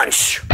punch.